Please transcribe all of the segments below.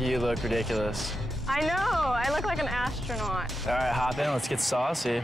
You look ridiculous. I know. I look like an astronaut. All right, hop in. Let's get saucy.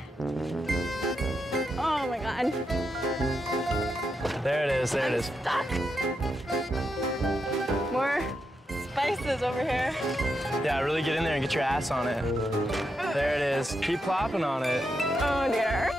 Oh my god. There it is. There it is. Stuck. More spices over here. Yeah, really get in there and get your ass on it. There it is. Keep plopping on it. Oh dear.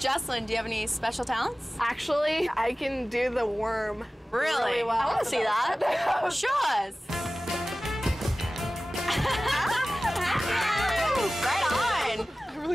Jocelyn, do you have any special talents? Actually, I can do the worm. Really? well. I want to see that. Show us.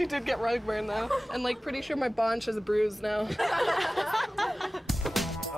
Did get rug burn though. And like pretty sure my bonch is bruised now.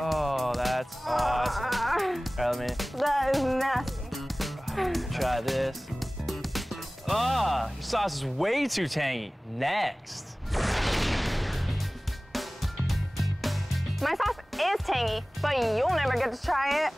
Oh, that's awesome. All right, let me that is nasty. try this. Oh, your sauce is way too tangy. Next. My sauce is tangy, but you'll never get to try it.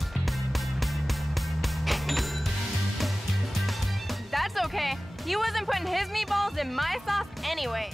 That's okay. He wasn't putting his meatballs in my sauce anyways.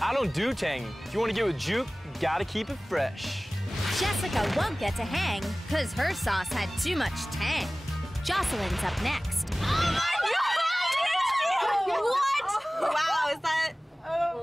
I don't do tangy. If you want to get with Juke, you gotta keep it fresh. Jessica won't get to hang because her sauce had too much tang. Jocelyn's up next. Oh what? Wow, is that?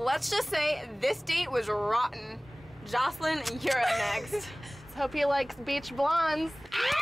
Let's just say this date was rotten. Jocelyn, you're up next. Let's hope he likes beach blondes. Ah!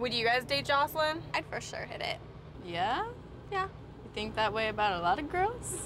Would you guys date Jocelyn? I'd for sure hit it. Yeah? Yeah. You think that way about a lot of girls?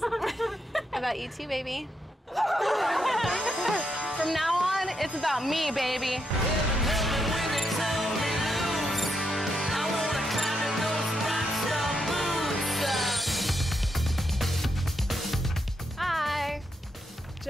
about you too, baby. From now on, it's about me, baby.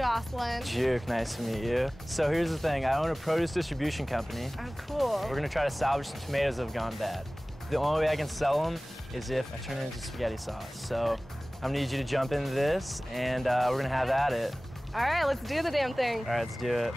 Jocelyn. Juke, nice to meet you. So here's the thing. I own a produce distribution company. Oh, cool. We're gonna try to salvage some tomatoes that have gone bad. The only way I can sell them is if I turn it into spaghetti sauce. So I'm gonna need you to jump into this, and uh, we're gonna have at it. All right, let's do the damn thing. All right, let's do it.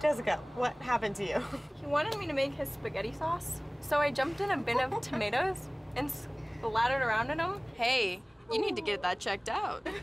Jessica, what happened to you? He wanted me to make his spaghetti sauce, so I jumped in a bin of tomatoes and splattered around in them. Hey, you need to get that checked out.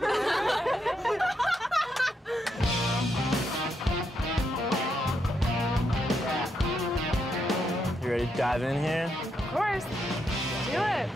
You ready to dive in here? Of course. Do it.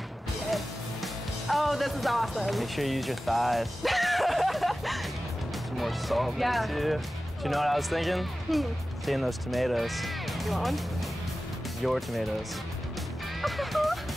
Oh, this is awesome. Make sure you use your thighs. Some more salt Yeah. there too. Do you know what I was thinking? Hmm. Seeing those tomatoes. You want one? Your tomatoes.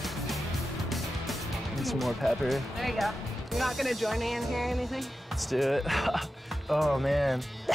Need some more pepper. There you go. You're not gonna join me in here or anything? Let's do it. oh man.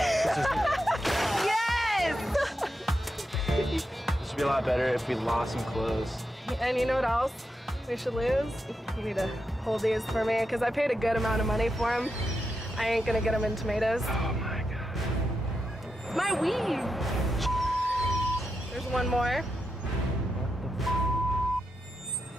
Yes! this would be a lot better if we lost some clothes. And you know what else we should lose? You need to hold these for me because I paid a good amount of money for them. I ain't gonna get them in tomatoes. Oh my god. My weave. There's one more.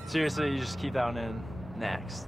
Seriously, you just keep that one in next.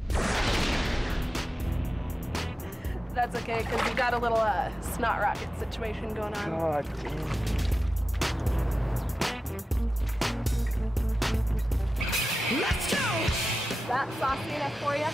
That's okay because we got a little uh, snot rocket situation going on. God. Is that saucy enough for you?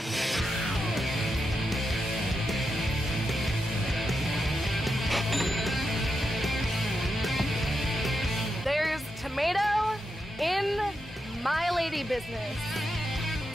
There's tomato in my lady business.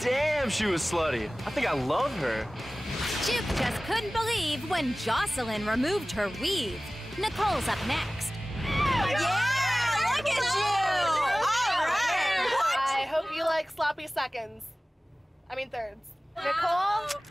Damn, she was slutty. I think I love her. Juke just couldn't believe when Jocelyn removed her weave. Nicole's up next. yeah, look at you! All right. I hope you like sloppy seconds. I mean thirds. Nicole,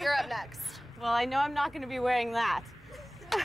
you're up next. Well, I know I'm not going to be wearing that. Yeah,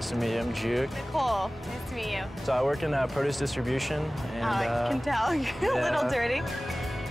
Nice to meet you. I'm Juke. Nicole. Nice to meet you. So I work in uh, produce distribution. And, Oh, I uh, can tell you're a little dirty.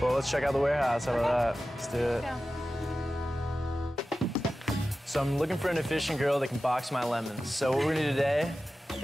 Well, let's check out the warehouse. How about that? Let's do it. So I'm looking for an efficient girl that can box my lemons. So what we're gonna do today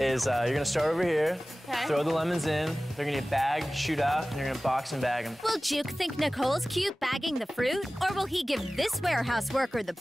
is uh, you're gonna start over here, Okay. throw the lemons in, they're gonna get bagged, shoot out, and you're gonna box and bag them. Will Juke think Nicole's cute bagging the fruit, or will he give this warehouse worker the